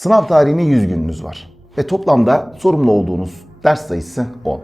Sınav tarihine 100 gününüz var. Ve toplamda sorumlu olduğunuz ders sayısı 10.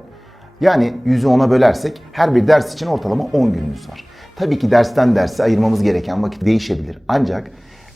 Yani 100'ü 10'a bölersek her bir ders için ortalama 10 gününüz var. Tabii ki dersten derse ayırmamız gereken vakit değişebilir. Ancak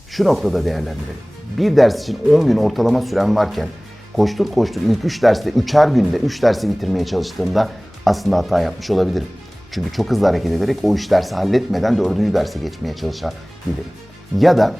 şu noktada değerlendirelim. Bir ders için 10 gün ortalama süren varken koştur koştur ilk 3 derste 3'er günde 3 dersi bitirmeye çalıştığımda aslında hata yapmış olabilirim. Çünkü çok hızlı hareket ederek o 3 dersi halletmeden 4. derse geçmeye çalışabilirim. Ya da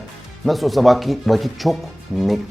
nasıl olsa vakit, vakit çok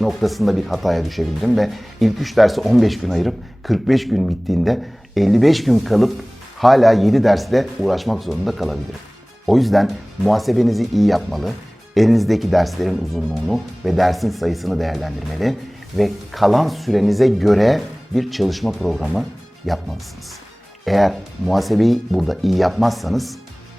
noktasında bir hataya düşebilirim ve ilk 3 dersi 15 gün ayırıp 45 gün bittiğinde 55 gün kalıp hala 7 dersle uğraşmak zorunda kalabilirim. O yüzden muhasebenizi iyi yapmalı, elinizdeki derslerin uzunluğunu ve dersin sayısını değerlendirmeli ve kalan sürenize göre bir çalışma programı yapmalısınız. Eğer muhasebeyi burada iyi yapmazsanız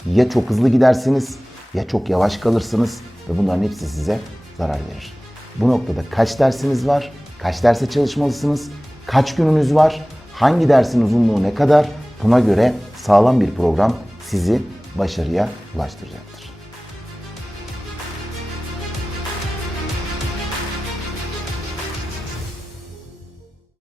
ya çok hızlı gidersiniz ya çok yavaş kalırsınız ve bunların hepsi size zarar verir. Bu noktada kaç dersiniz var, kaç derse çalışmalısınız, kaç gününüz var, hangi dersin uzunluğu ne kadar? Buna göre sağlam bir program sizi başarıya ulaştıracaktır.